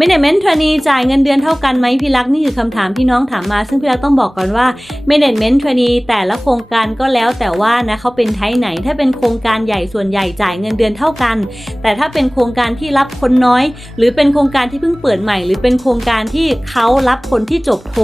Management Trainee จ่ายเงินเดือนเท่ากันไหมพี่รักนี่คือคำถามที่น้องถามมา ซึ่งพี่รักต้องบอกก่อนว่า Management Trainee แต่ละโครงการก็แล้วแต่ว่านะเขาเป็นไทยไหน ถ้าเป็นโครงการใหญ่ส่วนใหญ่จ่ายเงินเดือนเท่ากัน แต่ถ้าเป็นโครงการที่รับคนน้อย หรือเป็นโครงการที่เพิ่งเปิดใหม่ หรือเป็นโครงการที่เขารับคนที่จบโท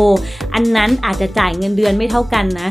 อันนั้นอาจจะจ่ายเงินเดือนไม่เท่ากันนะ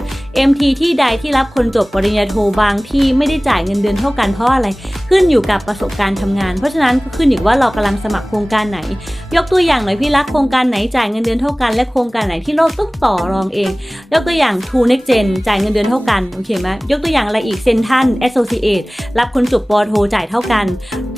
MT ที่ใดที่รับคนจบปริญญาโทบางที่ไม่ได้จ่ายเงินเดือนเท่ากันเพราะอะไร ขึ้นอยู่กับประสบการณ์ทำงาน เพราะฉะนั้นก็ขึ้นอยู่ว่าเรากำลังสมัครโครงการไหนยกตัวอย่างหน่อยพี่รักโครงการไหนจ่ายเงินเดือนเท่ากัน และโครงการไหนที่เราต้องต่อรองเอง ยกตัวอย่าง True Next Gen จ่ายเงินเดือนเท่ากันโอเคไหมยกตัวอย่างอะไรอีกเซนทัน Associate รับคนจบปอโทจ่ายเท่ากัน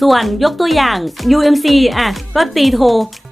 ส่วนยกตัวอย่าง UMC อะก็ตีโท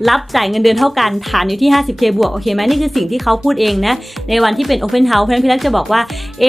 รับจ่ายเงินเดือนเท่ากันฐานอยู่ที่ 50k บวกโอเคไหมนี่คือสิ่งที่เขาพูดเองนะ ในวันที่เป็น Open House เพราะฉะนั้นพี่รักจะบอกว่า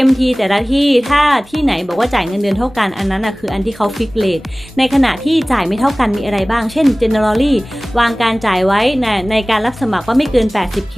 MT แต่ละที่ถ้าที่ไหนบอกว่าจ่ายเงินเดือนเท่ากันอันนั้นอะคืออันที่เขาฟิกเลทในขณะที่จ่ายไม่เท่ากันมีอะไรบ้าง เช่น Generally วางการจ่ายไว้ในในการรับสมัครว่าไม่เกิน 80k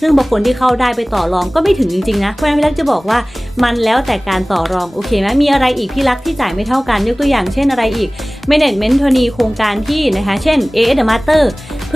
ซึ่งบางคนที่เข้าได้ไปต่อรองก็ไม่ถึงจริงๆนะเพราะฉะนั้นพี่รักจะบอกว่ามันแล้วแต่การต่อรองโอเคไหมมีอะไรอีกพี่รักที่จ่ายไม่เท่ากันยกตัวอย่างเช่นอะไรอีก Management ทนีโครงการที่นะคะเช่น AS The Master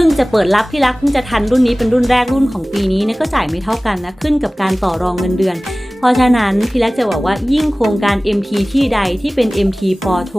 พิ่งจะเปิดรับพี่รักเพิ่งจะทันรุ่นนี้เป็นรุ่นแรกรุ่นของปีนี้เนี่ยก็จ่ายไม่เท่ากันนะขึ้นกับการต่อรองเงินเดือน เพราะฉะนั้นพี่รักจะบอกว่ายิ่งโครงการ MT ที่ใดที่เป็น MT ปอโท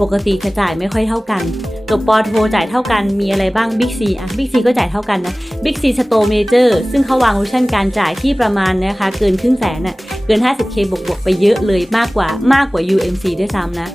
ปกติจะจ่ายไม่ค่อยเท่ากันจบปอโทจ่ายเท่ากันมีอะไรบ้าง Big C อะ Big C ก็จ่ายเท่ากันนะ Big C Store Major ซึ่งเขาวางเวอชันการจ่ายที่ประมาณนะคะเกินครึ่งแสนน่ะเกิน 50k บวกบวกๆไปเยอะเลยมากกว่ามากกว่า UMC ด้วยซ้ำนะ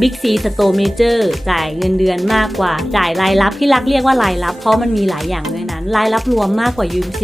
Big C Store Major จ่ายเงินเดือนมากกว่า จ่ายรายรับที่รักเรียกว่ารายรับ เพราะมันมีหลายอย่างด้วยนั้น รายรับรวมมากกว่า UMC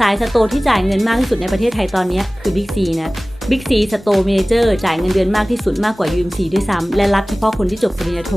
สายสโตที่จ่ายเงินมากที่สุดในประเทศไทยตอนนี้คือ Big C นะ Big C Store Major จ่ายเงินเดือนมากที่สุดมากกว่า UMC ด้วยซ้ำและรับเฉพาะคนที่จบปริญญาโท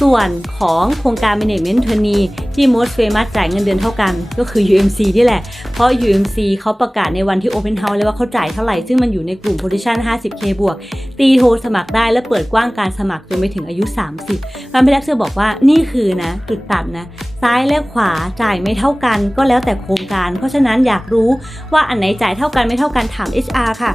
ส่วนของโครงการ Management Trainee ที่ Most Famous จ่ายเงินเดือนเท่ากันก็คือ UMC นี่แหละ เพราะ UMC เขาประกาศในวันที่ Open House เลยว่าเขาจ่ายเท่าไหร่ ซึ่งมันอยู่ในกลุ่ม Position 50k บวก ตีโทรสมัครได้และเปิดกว้างการสมัครจนไปถึงอายุ 30พันพิลักษ์จะบอกว่านี่คือนะจุดตัดนะซ้ายและขวาจ่ายไม่เท่ากันก็แล้วแต่โครงการ เพราะฉะนั้นอยากรู้ว่าอันไหนจ่ายเท่ากันไม่เท่ากันถาม HR ค่ะ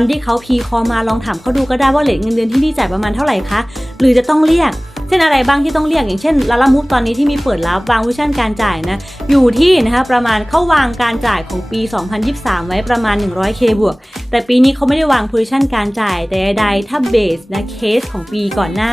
วันที่เขาพีคอมาลองถามเขาดูก็ได้ว่าเลทเงินเดือนที่นี่จ่ายประมาณเท่าไหร่คะหรือจะต้องเรียก เช่นอะไรบ้างที่ต้องเรียกอย่างเช่นลาลามูฟตอนนี้ที่มีเปิดรับวางวิชั่นการจ่ายนะอยู่ที่นะคะประมาณเขาวางการจ่ายของปี 2023 ไว้ประมาณ 100k บวก แต่ปีนี้เขาไม่ได้วางโพซิชันการจ่ายแต่ใดถ้าเบสนะเคสของปีก่อนหน้า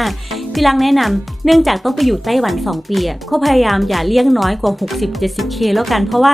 พี่รักแนะนำเนื่องจากต้องไปอยู่ไต้หวัน 2 ปีอะก็พยายามอย่าเรียกน้อยกว่า 60-70k แล้วกันเพราะว่า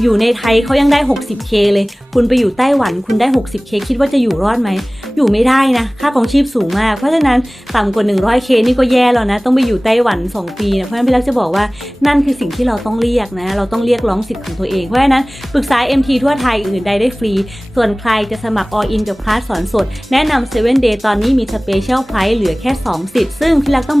อยู่ในไทยเขายังได้ 60k เลย คุณไปอยู่ไต้หวันคุณได้ 60k คิดว่าจะอยู่รอดไหม อยู่ไม่ได้นะ ค่าของชีพสูงมาก เพราะฉะนั้นต่ำกว่า 100k นี่ก็แย่แล้วนะ ต้องไปอยู่ไต้หวัน 2 ปีนะเพราะฉะนั้นพี่รักจะบอกว่านั่นคือสิ่งที่เราต้องเรียกนะ เราต้องเรียกร้องสิทธิ์ของตัวเอง เพราะฉะนั้นปรึกษา MT ทั่วไทยอื่นใดได้ฟรี ส่วนใครจะสมัคร all in กับคลาสสอนสด แนะนำ7 day ตอนนี้มี special price เหลือแค่ 2 สิทธิ์ ซึ่งพี่รักต้อง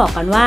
บอกก่อนว่า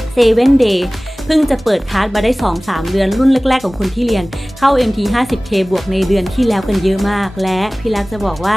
7 day เพิ่งจะเปิดคลาสมาได้ 2-3 เดือนรุ่นแรก ๆ ของคนที่เรียนเข้า MT 50k บวกในเดือนที่แล้วกันเยอะมาก และพี่รักจะบอกว่า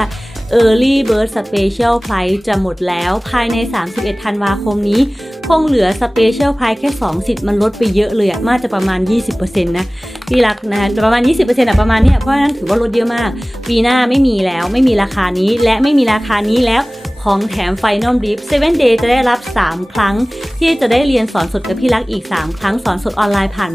Early Bird Special Price จะหมดแล้วภายใน 31 ธันวาคมนี้ คงเหลือ Special Price แค่ 2 สิทธิ์มันลดไปเยอะเลยอะมากจะประมาณ 20%นะพี่รักนะประมาณ 20%อะประมาณนี้เพราะนั้นถือว่าลดเยอะมาก ปีหน้าไม่มีแล้วไม่มีราคานี้และไม่มีราคานี้แล้วของแถม Final Brief 7 Day จะได้รับ 3 ครั้ง ที่จะได้เรียนสอนสดกับพี่รักอีก 3 ครั้งสอนสดออนไลน์ผ่าน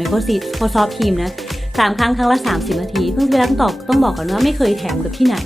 Microsoft Teams นะ 3 ครั้งครั้งละ 30 นาที เพิ่งพี่รักต้องตอบต้องบอกก่อนว่าไม่เคยแถมกับที่ไหน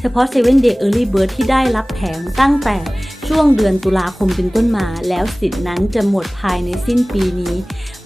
เฉพาะ 7 Day Early Bird ที่ได้รับแถมตั้งแต่ช่วงเดือนตุลาคมเป็นต้นมา แล้วสิทธิ์นั้นจะหมดภายในสิ้นปีนี้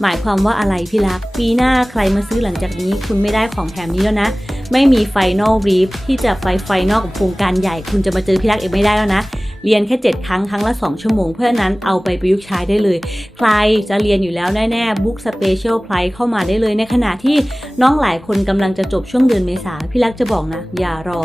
หมายความว่าอะไรพี่รัก ปีหน้าใครมาซื้อหลังจากนี้ คุณไม่ได้ของแถมนี้แล้วนะ ไม่มี Final Brief ที่จะไป Final กับโครงการใหญ่ คุณจะมาเจอพี่รักเองไม่ได้แล้วนะ เรียนแค่ 7 ครั้ง ครั้งละ 2 ชั่วโมง เพราะนั้นเอาไปประยุกต์ใช้ได้เลย ใครจะเรียนอยู่แล้วแน่ๆบุ๊กสเปเชียลไพรเข้ามาได้เลย ในขณะที่น้องหลายคนกำลังจะจบช่วงเดือนเมษาพี่รักจะบอกนะ อย่ารอ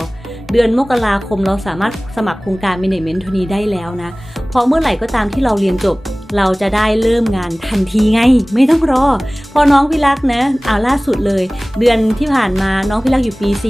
เดือนมกราคมเราสามารถสมัครโครงการ Management ทนี้ได้แล้วนะเพราะเมื่อไหร่ก็ตามที่เราเรียนจบเราจะได้เริ่มงานทันทีไง ไม่ต้องรอ พอน้องพี่รักษนะอ่าล่าสุดเลย เดือนที่ผ่านมาน้องพี่รักษอยู่ปี 4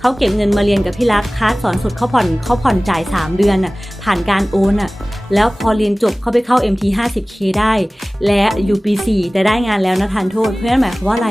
เขาเก็บเงินมาเรียนกับพี่รักษคลาสสอนสดเขาผ่อนเขาผ่อนจ่าย 3 เดือนน่ะ ผ่านการโอนอะแล้วพอเรียนจบเข้าไปเข้า MT 50K ได้ และอยู่ปี4แต่ได้งานแล้วนะทานโทษ เพราะนั่นหมายความว่าอะไร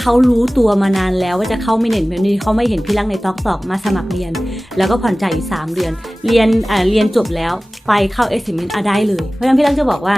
เขารู้ตัวมานานแล้วว่าจะเข้าไม่เห็นแบบนี้เขาไม่เห็นพี่รักในตอกตอกมาสมัครเรียน แล้วก็ผ่อนจ่ายอยู่ 3 เดือน เรียนเรียนจบแล้วไปเข้า s อ m อะได้เลย เพราะฉะนั้นพี่รักจะบอกว่า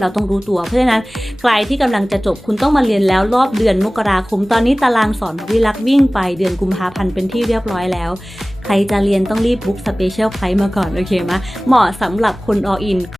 เราต้องรู้ตัว เพราะฉะนั้นใครที่กำลังจะจบคุณต้องมาเรียนแล้วรอบเดือนมกราคม ตอนนี้ตารางสอนวิรักวิ่งไปเดือนกุมภาพันธ์เป็นที่เรียบร้อยแล้ว ใครจะเรียนต้องรีบบุ๊กสเปเชียลไพรมาก่อน โอเคไหมเหมาะสำหรับคนออิน